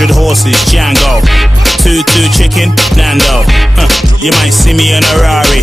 500 horses, Django. Two two chicken, Nando. Huh. You might see me in a Rari.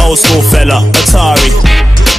Old school fella, Atari.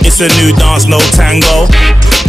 It's a new dance, no tango.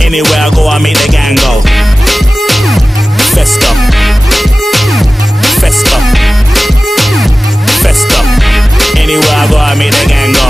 Anywhere I go, I make the gang go. Festa. Festa. Festa. Anywhere I go, I make the gang go.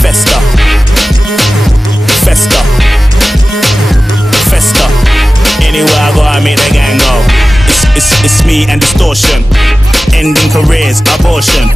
Festa. Me and distortion. Ending careers, abortion.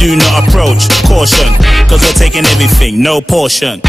Do not approach, caution. Cause we're taking everything, no portion.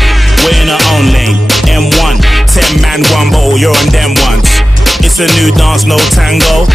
We're in our own lane. M1, 10 man, one bowl, you're on them ones. It's a new dance, no tango.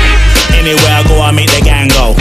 Anywhere I go, I make the gang go.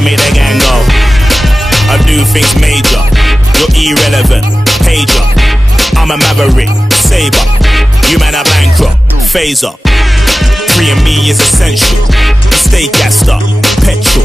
I make the gang go. I do things major. You're irrelevant. Pager. I'm a maverick. Saber. You man are bankrupt. Phaser. Freeing me is essential. Stay gassed up. Petrol.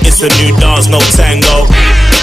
It's a new dance, no tango.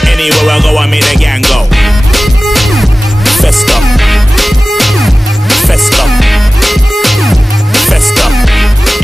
Anywhere I go, I make the gang go. Festa. Festa. Festa.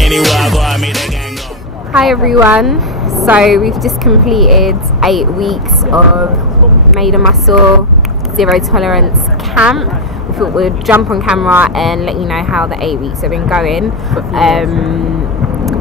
Anywhere I go, I make the gang go. Hi everyone. So we've just completed eight weeks of Made of Muscle Zero Tolerance Camp. We thought we'd jump on camera and let you know how the eight weeks have been going. Um,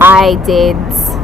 I did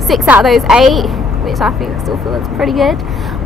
six out of those eight, which I think still feels pretty good.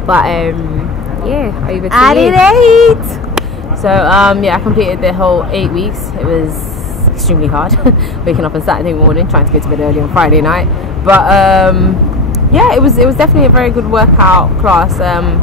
But um, yeah, over to I you. did eight. So um, yeah, I completed the whole eight weeks. It was extremely hard, waking up on Saturday morning, trying to go to bed early on Friday night. But um, yeah, it was it was definitely a very good workout class. Um,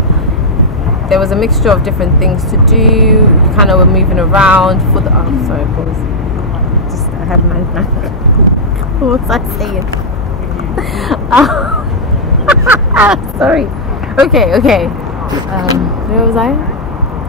there was a mixture of different things to do. You kind of were moving around for the. Oh, sorry, pause. Just I had my. what was I saying? Sorry. Okay, okay. Um, where was I?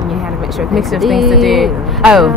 You had a mixture of mixture of things to do. Oh,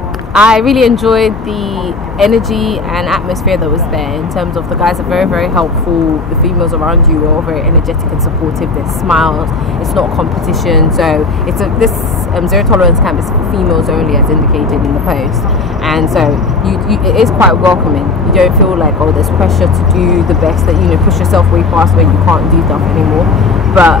I really enjoyed the energy and atmosphere that was there in terms of the guys are very, very helpful. The females around you are all very energetic and supportive. They smile. It's not competition. So it's a this um, zero tolerance camp is for females only, as indicated in the post. And so you, you it is quite welcoming. You don't feel like oh, there's pressure to do the best. That you know, push yourself way past where you can't do stuff anymore. But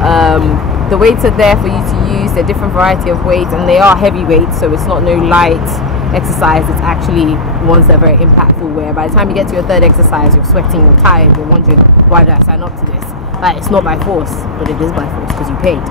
um, the weights are there for you to use. They're different variety of weights, and they are heavy weights. So it's not no light exercise it's actually ones that are very impactful where by the time you get to your third exercise you're sweating you're tired you're wondering why did i sign up to this? Like it's not by force but it is by force because you paid.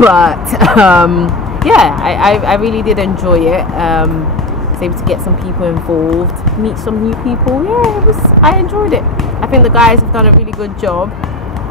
But um, yeah I, I, I really did enjoy it. Um, was able to get some people involved meet some new people. Yeah was i enjoyed it. I think the guys have done a really good job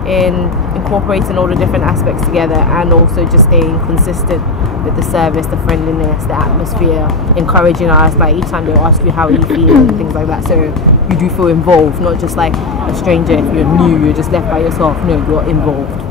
in incorporating all the different aspects together and also just staying consistent with the service, the friendliness, the atmosphere, encouraging us. Like each time they'll ask you how you feel and things like that. So you do feel involved, not just like a stranger. If you're new, you're just left by yourself. No, you're involved.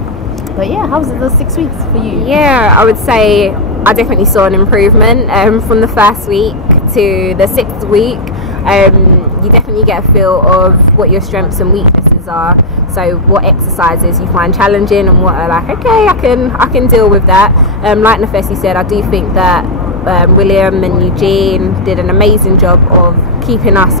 But yeah, how was it the six weeks for you? Yeah, I would say I definitely saw an improvement um, from the first week to the sixth week. Um, you definitely get a feel of what your strengths and weaknesses are. So what exercises you find challenging and what are like, okay, I can I can deal with that. Um, like Nafesi said, I do think that um, William and Eugene did an amazing job of keeping us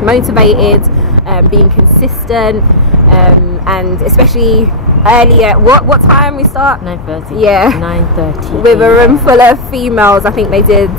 motivated, um, being consistent, um, and especially earlier. What what time we start? Nine thirty. Yeah. Nine thirty. With a room full of females, I think they did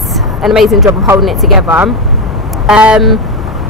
an amazing job of holding it together. Um,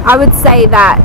I would say that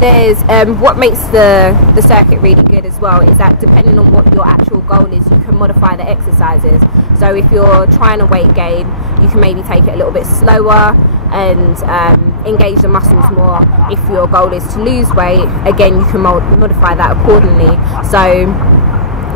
there's um, what makes the the circuit really good as well is that depending on what your actual goal is you can modify the exercises. So if you're trying to weight gain you can maybe take it a little bit slower and um, engage the muscles more. If your goal is to lose weight again you can mod- modify that accordingly. So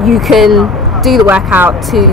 you can do the workout to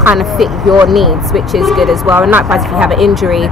kind of fit your needs which is good as well. And likewise if you have an injury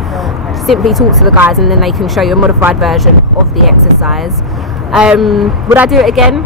simply talk to the guys and then they can show you a modified version of the exercise. Um, would I do it again?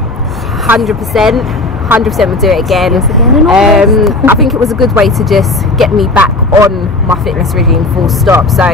100%. 100% would do it again. Again. Um, I think it was a good way to just get me back on my fitness regime, full stop. So,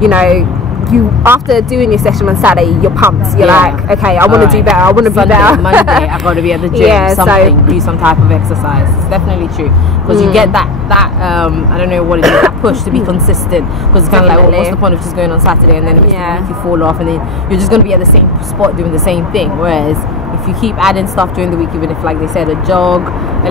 you know, you after doing your session on Saturday, you're pumped. You're Yeah. like, okay, I want to do better. I want to be better. Monday, I've got to be at the gym. Yeah, so- something, do some type of exercise. It's definitely true because you Mm. get that that um I don't know what it is that push to be consistent because it's kind of like well, what's the point of just going on Saturday and then if Yeah. you fall off and then you're just going to be at the same spot doing the same thing. Whereas if you keep adding stuff during the week, even if like they said a jog, a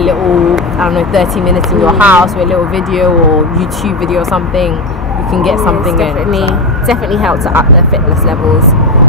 little I don't know 30 minutes in your Mm. house with a little video or YouTube video or something, you can get something It's definitely definitely help to up their fitness levels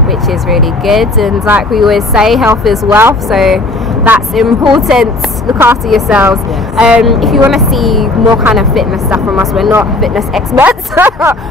which is really good. And like we always say health is wealth. So that's important look after yourselves. Yes. um, if you want to see more kind of fitness stuff from us we're not fitness experts.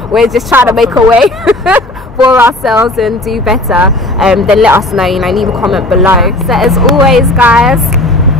We're just trying to make a way for ourselves and do better. Um, then let us know. You know leave a comment below. So as always guys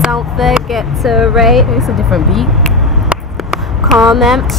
don't forget to rate. It's a different beat. comment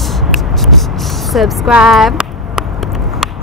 subscribe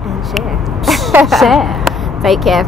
and share Share. Take care.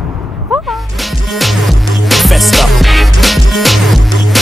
Festa.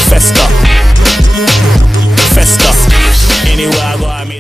Festa. Festa. Anywhere I go, I mean.